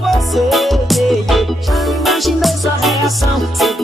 você. Já imaginou sua reação?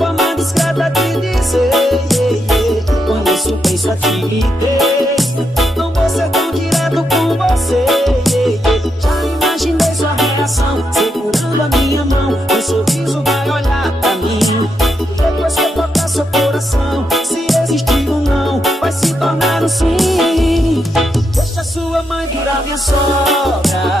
Deixa sua mãe virar minha sogra.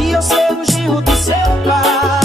E eu ser o genro do seu pai.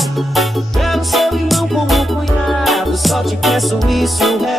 Quero seu irmão como cunhado. Só te peço isso, é.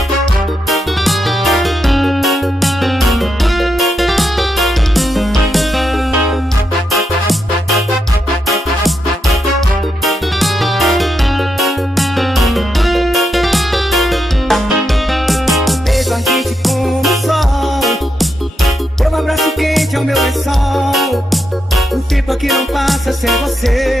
yeah.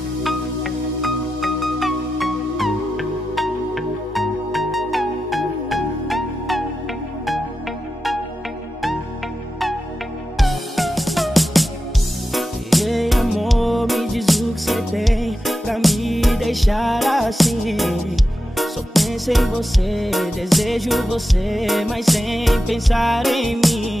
Você, desejo você, mas sem pensar em mim.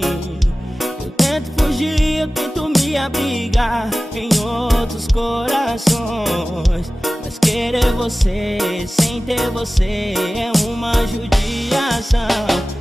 Eu tento fugir, eu tento me abrigar em outros corações. Mas querer você sem ter você é uma judiação.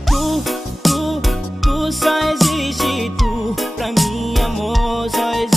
Tu, tu, tu só existe tu, pra mim, amor, só existe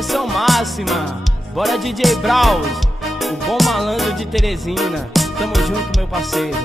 pressão máxima. Bora DJ Braus, o bom malandro de Teresina. Tamo junto, meu parceiro.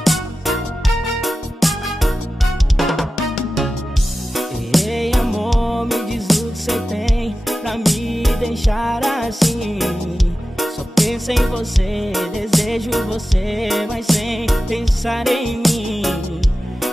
Ei, amor, me diz o que você tem pra me deixar assim. Só penso em você, desejo você, mas sem pensar em mim.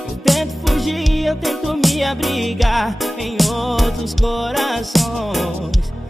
Eu tento fugir, eu tento me abrigar em outros corações.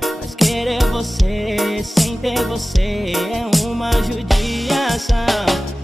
Querer você sem ter você é uma judiação.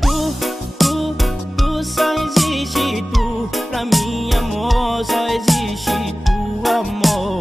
Tu, tu, tu só existe tu, pra mim, amor, só existe tu, amor.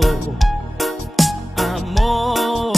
Amor,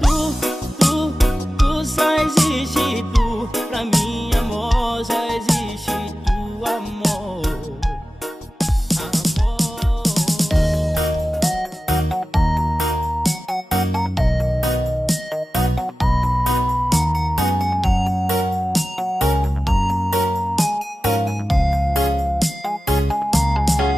tu, tu, tu só existe